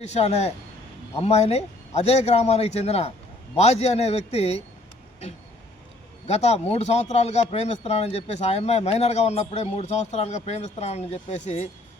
అనే అమ్మాయిని అదే గ్రామానికి చెందిన బాజీ అనే వ్యక్తి గత మూడు సంవత్సరాలుగా ప్రేమిస్తున్నానని చెప్పేసి ఆ అమ్మాయి మైనర్గా ఉన్నప్పుడే మూడు సంవత్సరాలుగా ప్రేమిస్తున్నానని చెప్పేసి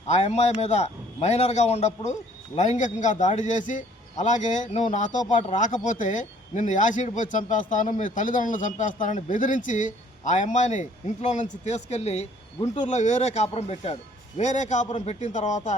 ఆ అమ్మాయి మీద మైనర్గా ఉన్నప్పుడు లైంగికంగా దాడి చేసి అలాగే నువ్వు నాతో పాటు రాకపోతే నిన్ను యాసిడ్ పోయి చంపేస్తాను మీ తల్లిదండ్రులను చంపేస్తానని బెదిరించి ఆ అమ్మాయిని ఇంట్లో నుంచి తీసుకెళ్ళి గుంటూరులో వేరే కాపురం పెట్టాడు. వేరే కాపురం పెట్టిన తర్వాత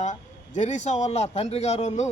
జరీసా వల్ల తండ్రి గారు వాళ్ళు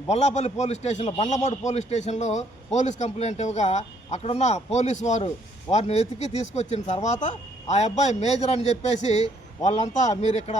బొల్లాపల్లి పోలీస్ స్టేషన్లో బండ్లమూడు పోలీస్ స్టేషన్లో పోలీస్ కంప్లైంట్ ఇవ్వగా అక్కడున్న పోలీస్ వారు వారిని వెతికి తీసుకొచ్చిన తర్వాత ఆ అబ్బాయి మేజర్ అని చెప్పేసి వాళ్ళంతా మీరు ఇక్కడ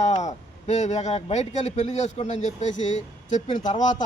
బయటికి వెళ్ళి పెళ్ళి చేసుకోండి అని చెప్పేసి చెప్పిన తర్వాత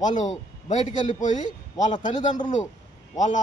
వాళ్ళు బయటికి వెళ్ళిపోయి వాళ్ళ తల్లిదండ్రులు వాళ్ళ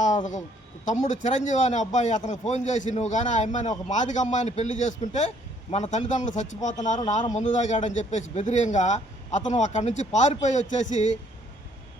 తమ్ముడు చిరంజీవి అనే అబ్బాయి అతనికి ఫోన్ చేసి నువ్వు కానీ ఆ అమ్మాయిని ఒక మాదిగ అమ్మాయిని పెళ్ళి చేసుకుంటే మన తల్లిదండ్రులు చచ్చిపోతున్నారు నాన్న ముందు తాగాడని చెప్పేసి బెదిరియంగా అతను అక్కడి నుంచి పారిపోయి వచ్చేసి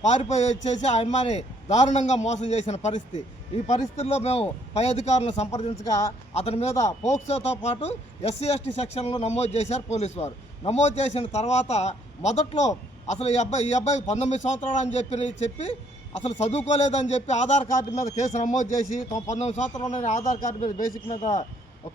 పారిపోయి వచ్చేసి ఆ అమ్మాయిని దారుణంగా మోసం చేసిన పరిస్థితి. ఈ పరిస్థితుల్లో మేము పై అధికారులను సంప్రదించగా అతని మీద పోక్సోతో పాటు ఎస్సీ ఎస్టీ సెక్షన్లో నమోదు చేశారు పోలీసు వారు. నమోదు చేసిన తర్వాత మొదట్లో అసలు ఈ అబ్బాయి ఈ అబ్బాయి పంతొమ్మిది సంవత్సరాలు అని చెప్పి చెప్పి అసలు చదువుకోలేదని చెప్పి ఆధార్ కార్డు మీద కేసు నమోదు చేసి పంతొమ్మిది సంవత్సరాలు ఆధార్ కార్డు మీద బేసిక్ మీద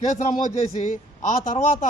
కేసు నమోదు చేసి ఆ తర్వాత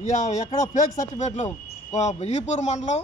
ఈ ఎక్కడో ఫేక్ సర్టిఫికేట్లు ఈపూర్ మండలం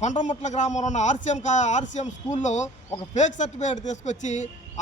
కొండ్రముట్ల గ్రామంలో ఉన్న ఆర్సీఎం కా ఆర్సీఎం స్కూల్లో ఒక ఫేక్ సర్టిఫికేట్ తీసుకొచ్చి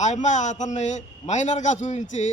ఆ అమ్మాయి అతన్ని మైనర్గా చూపించి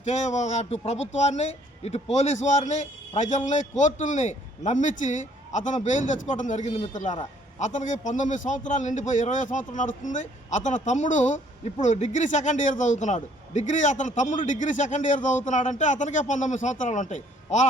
స్టే అటు ప్రభుత్వాన్ని ఇటు పోలీసు వారిని ప్రజల్ని కోర్టుల్ని నమ్మించి అతను బెయిల్ తెచ్చుకోవడం జరిగింది మిత్రులారా. అతనికి పంతొమ్మిది సంవత్సరాలు నిండిపోయి ఇరవై సంవత్సరాలు నడుస్తుంది. అతని తమ్ముడు ఇప్పుడు డిగ్రీ సెకండ్ ఇయర్ చదువుతున్నాడు. డిగ్రీ అతని తమ్ముడు డిగ్రీ సెకండ్ ఇయర్ చదువుతున్నాడంటే అతనికే పంతొమ్మిది సంవత్సరాలు ఉంటాయి.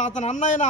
అతని అన్నయ్యన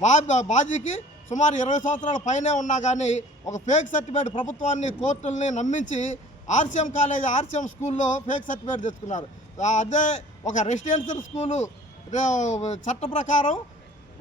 బా బాజీకి సుమారు ఇరవై సంవత్సరాల పైనే ఉన్నా కానీ ఒక ఫేక్ సర్టిఫికేట్ ప్రభుత్వాన్ని కోర్టుల్ని నమ్మించి ఆర్సీఎం కాలేజ్ ఆర్సీఎం స్కూల్లో ఫేక్ సర్టిఫికేట్ తెచ్చుకున్నారు. అదే ఒక రెసిడెన్షియల్ స్కూలు చట్ట ప్రకారం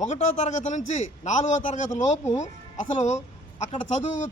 ఒకటో తరగతి నుంచి నాలుగో తరగతి లోపు అసలు అక్కడ చదువు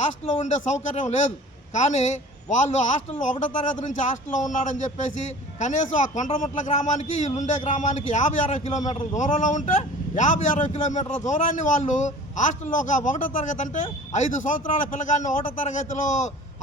హాస్టల్లో ఉండే సౌకర్యం లేదు. కానీ వాళ్ళు హాస్టల్లో ఒకటో తరగతి నుంచి హాస్టల్లో ఉన్నాడని చెప్పేసి కనీసం ఆ కొండ్రముట్ల గ్రామానికి వీళ్ళుండే గ్రామానికి యాభై అరవై కిలోమీటర్ల దూరంలో ఉంటే యాభై అరవై కిలోమీటర్ల దూరాన్ని వాళ్ళు హాస్టల్లో ఒక ఒకటో తరగతి అంటే ఐదు సంవత్సరాల పిల్లగాన్ని ఒకటో తరగతిలో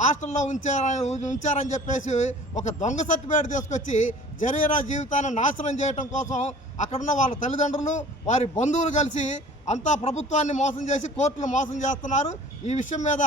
హాస్టల్లో ఉంచారని ఉంచారని చెప్పేసి ఒక దొంగ సర్టిఫికేట్ తీసుకొచ్చి జరీరా జీవితాన్ని నాశనం చేయటం కోసం అక్కడున్న వాళ్ళ తల్లిదండ్రులు వారి బంధువులు కలిసి అంతా ప్రభుత్వాన్ని మోసం చేసి కోర్టులు మోసం చేస్తున్నారు. ఈ విషయం మీద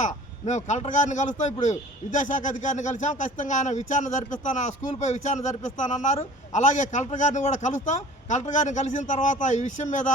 మేము కలెక్టర్ గారిని కలుస్తాం. ఇప్పుడు విద్యాశాఖ అధికారిని కలిసాం. ఖచ్చితంగా ఆయన విచారణ జరిపిస్తాను. ఆ స్కూల్పై విచారణ జరిపిస్తానన్నారు. అలాగే కలెక్టర్ గారిని కూడా కలుస్తాం. కలెక్టర్ గారిని కలిసిన తర్వాత ఈ విషయం మీద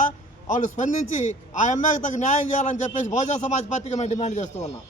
వాళ్ళు స్పందించి ఆ అమ్మాయికి తగ్గ న్యాయం చేయాలని చెప్పేసి బహుజన సమాజ్ పార్టీకి మేము డిమాండ్ చేస్తూ ఉన్నాం.